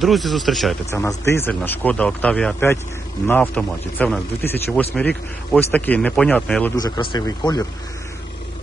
Друзі, зустрічайте, це у нас дизельна шкода Octavia 5 на автоматі. Це у нас 2008 рік. Ось такий непонятний, але дуже красивий колір.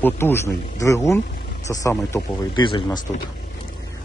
Потужний двигун. Це самий топовий дизель у нас тут.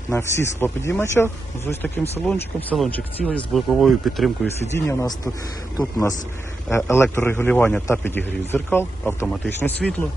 На всі склопідіймачах з ось таким салончиком. Салончик цілий з боковою підтримкою сидіння. У нас тут, тут у нас е, електрорегулювання та підігрів дзеркал, автоматичне світло,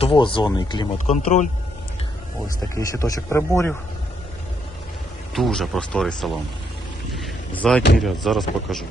двозонний клімат-контроль. Ось такий щиточок приборів. Дуже просторий салон. Задній ряд, зараз покажу.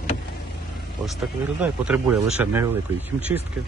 Ось так виглядає, потребує лише невеликої хімчистки.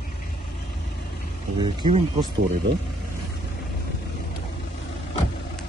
Який він просторий, так? Да?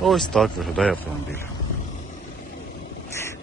Ось так виглядає автомобіль.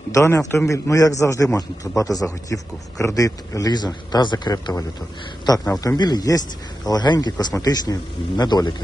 Даний автомобіль, ну як завжди, можна придбати за готівку, в кредит, лізинг та за криптовалюту. Так, на автомобілі є легенькі косметичні недоліки.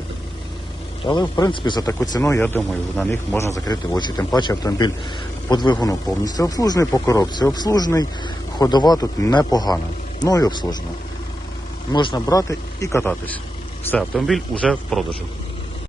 Але в принципі за таку ціну, я думаю, на них можна закрити очі. Тим паче автомобіль по двигуну повністю обслужений, по коробці обслужений, ходова тут непогана, ну і обслужена. Можна брати і кататись. Все, автомобіль уже в продажу.